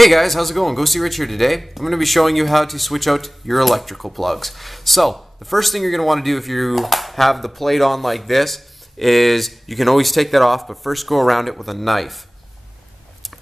Hey guys, how's it going? Ghostly Rich here today. I'm going to be showing you how to switch out your electrical plugs. So, the first thing you're going to want to do if you have the plate on like this is you can always take that off, but first go around it with a knife.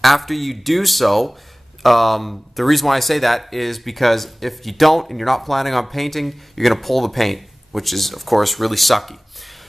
After you do so, um, the reason why I say that is because if you don't and you're not planning on painting, you're going to pull the paint, which is of course really sucky.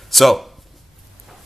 So,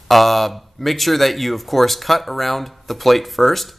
uh, make sure that you of course cut around the plate first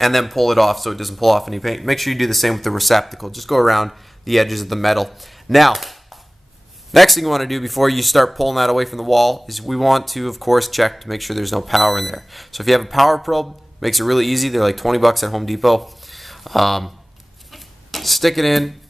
and then pull it off so it doesn't pull off any paint. Make sure you do the same with the receptacle. Just go around the edges of the metal. Now, next thing you want to do before you start pulling that away from the wall is we want to, of course, check to make sure there's no power in there. So if you have a power probe, makes it really easy. They're like 20 bucks at Home Depot. Um, stick it in,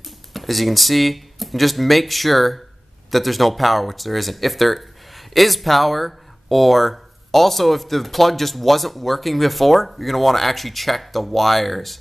as you can see, and just make sure that there's no power, which there isn't. If there is power or also, if the plug just wasn't working before, you're going to want to actually check the wires.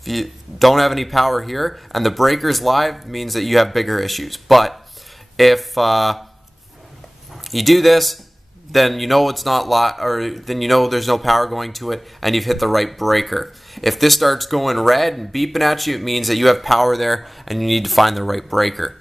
If you don't have any power here and the breaker's live, means that you have bigger issues. But if uh, you do this, then you know it's not live, or then you know there's no power going to it, and you've hit the right breaker. If this starts going red and beeping at you, it means that you have power there, and you need to find the right breaker.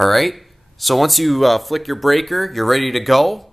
All right. So once you uh, flick your breaker, you're ready to go.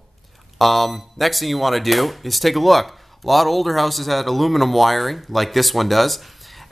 Um, next thing you want to do is take a look. A lot of older houses had aluminum wiring, like this one does.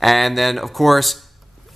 And then, of course,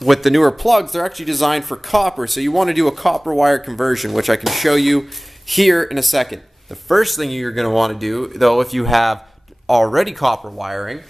with the newer plugs, they're actually designed for copper. So you want to do a copper wire conversion, which I can show you here in a second. The first thing you're going to want to do, though, if you have already copper wiring,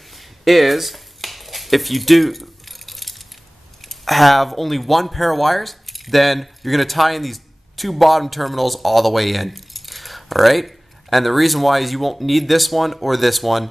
is if you do have only one pair of wires, then you're going to tie in these two bottom terminals all the way in. All right? And the reason why is you won't need this one or this one.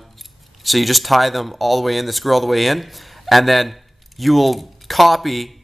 So you just tie them all the way in, the screw all the way in, and then you will copy,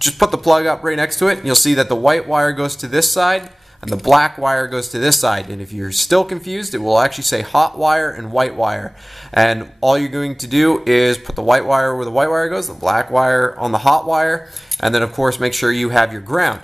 just put the plug up right next to it, and you'll see that the white wire goes to this side, and the black wire goes to this side. And if you're still confused, it will actually say hot wire and white wire. And all you're going to do is put the white wire where the white wire goes, the black wire on the hot wire, and then of course make sure you have your ground.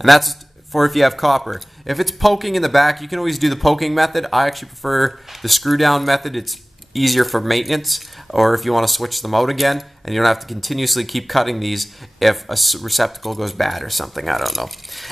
And that's for if you have copper. If it's poking in the back, you can always do the poking method. I actually prefer the screw down method. It's easier for maintenance or if you want to switch them out again and you don't have to continuously keep cutting these if a receptacle goes bad or something. I don't know.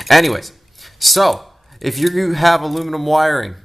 Anyways, so if you have aluminum wiring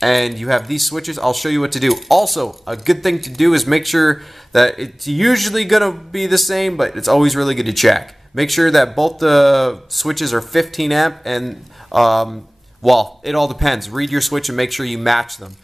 and you have these switches, I'll show you what to do. Also, a good thing to do is make sure that it's usually going to be the same, but it's always really good to check. Make sure that both the switches are 15 amp and um, well, it all depends. Read your switch and make sure you match them.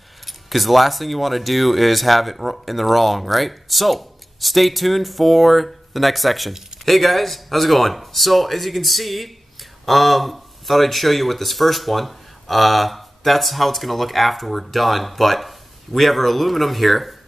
Because the last thing you want to do is have it in the wrong, right? So, stay tuned for the next section. Hey guys, how's it going? So, as you can see, um, thought I'd show you with this first one. Uh, that's how it's going to look after we're done. But we have our aluminum here,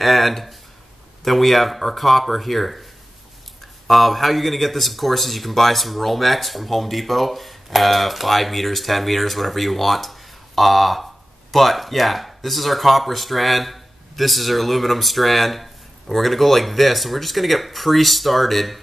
and then we have our copper here. Um, how you're going to get this, of course, is you can buy some Romex from Home Depot uh, 5 meters, 10 meters, whatever you want. Uh, but yeah, this is our copper strand. This is our aluminum strand. And we're going to go like this, and we're just going to get pre-started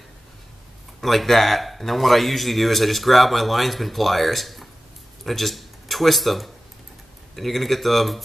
like that. And then what I usually do is I just grab my linesman pliers and just twist them. And you're going to get them,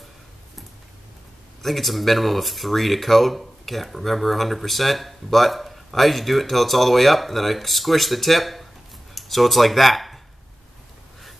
I think it's a minimum of three to code. Can't remember 100%, but I usually do it until it's all the way up, and then I squish the tip, so it's like that.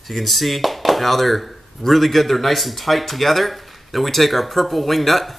So you can see now they're really good. They're nice and tight together. Then we take our purple wing nut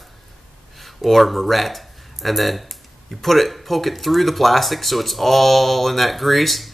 or Marrette and then you put it, poke it through the plastic so it's all in that grease.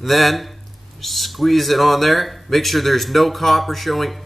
And then squeeze it on there. Make sure there's no copper showing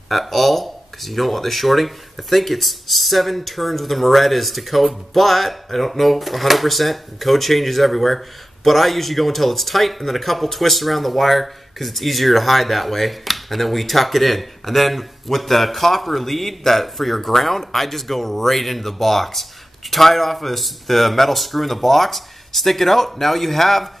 at all because you don't want this shorting. I think it's seven turns with the Marrette is to code, but I don't know 100%. Code changes everywhere. But I usually go until it's tight and then a couple twists around the wire because it's easier to hide that way. And then we tuck it in. And then with the copper lead that for your ground, I just go right into the box. Tie it off with the metal screw in the box, stick it out. Now you have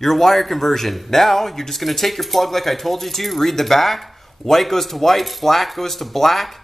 your wire conversion. Now you're just going to take your plug like I told you to, read the back. White goes to white, black goes to black,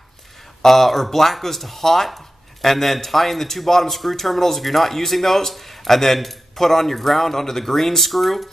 uh, or black goes to hot. And then tie in the two bottom screw terminals if you're not using those. And then put on your ground onto the green screw,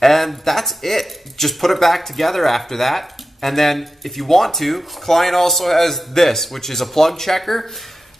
and that's it. Just put it back together after that. And then if you want to, Klein also has this, which is a plug checker.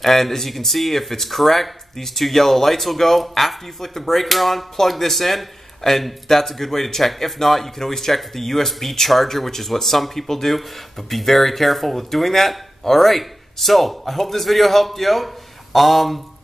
And as you can see, if it's correct, these two yellow lights will go. After you flick the breaker on, plug this in, and that's a good way to check. If not, you can always check with the USB charger, which is what some people do, but be very careful with doing that. All right, so I hope this video helped you out. Um,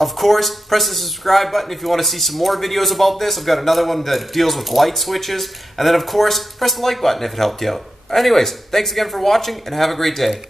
of course, press the subscribe button if you want to see some more videos about this. I've got another one that deals with light switches. And then, of course, press the like button if it helped you out. Anyways, thanks again for watching and have a great day.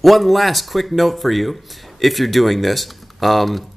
One last quick note for you, if you're doing this, um,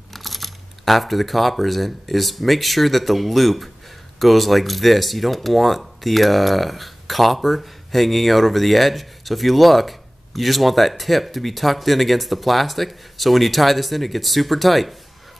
after the copper is in, is make sure that the loop goes like this. You don't want the uh, copper hanging out over the edge. So if you look, you just want that tip to be tucked in against the plastic. So when you tie this in, it gets super tight.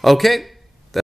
Okay?